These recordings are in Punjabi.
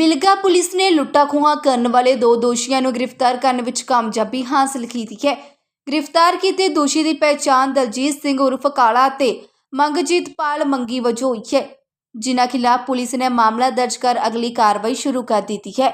ਬਿਲਗਾ ਪੁਲਿਸ ਨੇ ਲੁੱਟਾ ਖੋਹਾਂ ਕਰਨ ਵਾਲੇ ਦੋ ਦੋਸ਼ੀਆਂ ਨੂੰ ਗ੍ਰਿਫਤਾਰ ਕਰਨ ਵਿੱਚ ਕਾਮਯਾਬੀ ਹਾਸਲ ਕੀਤੀ ਹੈ। ਗ੍ਰਿਫਤਾਰ ਕੀਤੇ ਦੋਸ਼ੀ ਦੀ ਪਹਿਚਾਣ ਦਲਜੀਤ ਸਿੰਘ ਉਰਫ ਕਾਲਾ ਅਤੇ ਮੰਗਜੀਤ ਪਾਲ ਮੰਗੀ ਵਜੋਂ ਹੋਈ ਹੈ। ਜਿਨ੍ਹਾਂ ਖਿਲਾਫ ਪੁਲਿਸ ਨੇ ਮਾਮਲਾ ਦਰਜ ਕਰ ਅਗਲੀ ਕਾਰਵਾਈ ਸ਼ੁਰੂ ਕਰ ਦਿੱਤੀ ਹੈ।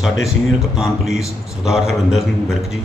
ਸਾਡੇ ਸੀਨੀਅਰ ਕਪਤਾਨ ਪੁਲਿਸ ਸਰਦਾਰ ਹਰਵਿੰਦਰ ਸਿੰਘ ਵਿਰਕ ਜੀ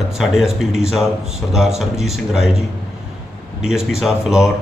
ਅਤੇ ਸਾਡੇ ਐਸਪੀਡੀ ਸਾਹਿਬ ਸਰਦਾਰ ਸਰਬਜੀਤ ਸਿੰਘ ਰਾਏ ਜੀ ਡੀਐਸਪੀ ਸਾਹਿਬ ਫਲੋਰ,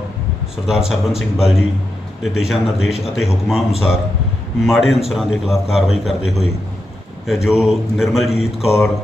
ਸਰਦਾਰ ਸਰਬਨ ਸਿੰਘ ਬਲ ਜੀ ਦੇ ਦਿਸ਼ਾ ਨਿਰਦੇਸ਼ ਅਤੇ ਹੁਕਮਾਂ ਅਨੁਸਾਰ ਮਾੜੇ ਅਨਸਰਾਂ ਦੇ ਖਿਲਾਫ ਕਾਰਵਾਈ ਕਰਦੇ ਹੋਏ ਜੋ ਨਿਰਮਲਜੀਤ ਕੌਰ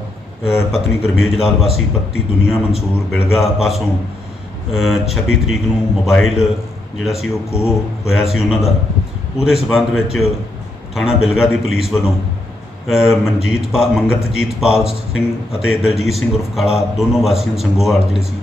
ਪਤਨੀ ਗੁਰਮੇਜ ਲਾਲ ਵਾਸੀ ਪਤੀ ਦੁਨੀਆ ਮਨਸੂਰ ਬਿਲਗਾ ਪਾਸੋਂ ਅ, 26 ਤਰੀਕ ਨੂੰ ਮੋਬਾਈਲ ਜਿਹੜਾ ਸੀ ਉਹ ਖੋਹ ਹੋਇਆ ਸੀ ਉਹਨਾਂ ਦਾ ਉਹਦੇ ਸਬੰਧ ਵਿੱਚ ਥਾਣਾ ਬਿਲਗਾ ਦੀ ਪੁਲਿਸ ਵੱਲੋਂ ਮਨਜੀਤ ਪਾ ਮੰਗਤਜੀਤ ਪਾਲ ਸਿੰਘ ਅਤੇ ਦਲਜੀਤ ਸਿੰਘ ਉਰਫ ਕਾਲਾ ਦੋਨੋਂ ਵਾਸੀਆਂ ਸੰਗੋਵਾਲ ਜਿਹੜੇ ਸੀ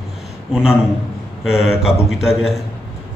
ਉਹਨਾਂ ਨੂੰ ਕਾਬੂ ਕੀਤਾ ਗਿਆ ਹੈ।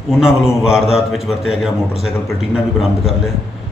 ਉਹਨਾਂ ਵੱਲੋਂ ਵਾਰਦਾਤ ਵਿੱਚ ਵਰਤਿਆ ਗਿਆ ਮੋਟਰਸਾਈਕਲ ਪਲਟੀਨਾ ਵੀ ਬਰਾਮਦ ਕਰ ਲਿਆ।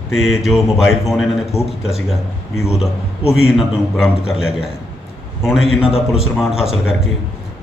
ਤੇ ਜੋ ਮੋਬਾਈਲ ਫੋਨ ਇਹਨਾਂ ਨੇ ਖੋਹ ਕੀਤਾ ਸੀਗਾ ਵੀਵੋ ਦਾ, ਉਹ ਵੀ ਇਹਨਾਂ ਤੋਂ ਬਰਾਮਦ ਕਰ ਲਿਆ ਗਿਆ ਹੈ। ਹੁਣ ਇਹਨਾਂ ਦਾ ਪੁਲਿਸ ਰਿਮਾਂਡ ਹਾਸਲ ਕਰਕੇ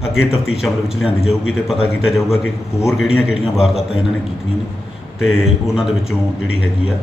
ਅੱਗੇ ਤਫਤੀਸ਼ ਅਮਲ ਵਿੱਚ ਲਿਆਂਦੀ ਜਾਊਗੀ ਤੇ ਪਤਾ ਕੀਤਾ ਜਾਊਗਾ ਕਿ ਹੋਰ ਕਿਹੜੀਆਂ-ਕਿਹੜੀਆਂ ਵਾਰਦਾਤਾਂ ਇਹਨਾਂ ਨੇ ਕੀਤੀਆਂ ਨੇ ਤੇ ਉਹਨਾਂ ਦੇ ਵਿੱਚੋਂ ਜਿਹੜੀ ਹੈਗੀ ਆ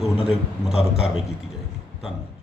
ਉਹਨਾਂ ਦੇ ਮੁਤਾਬਕ ਕਾਰਵਾਈ ਕੀਤੀ ਜਾਏਗੀ। ਧੰਨਵਾਦ।